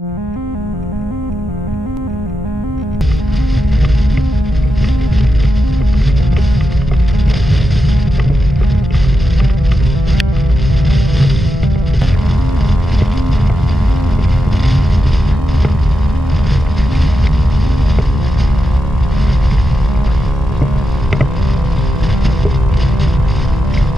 Mm-hmm.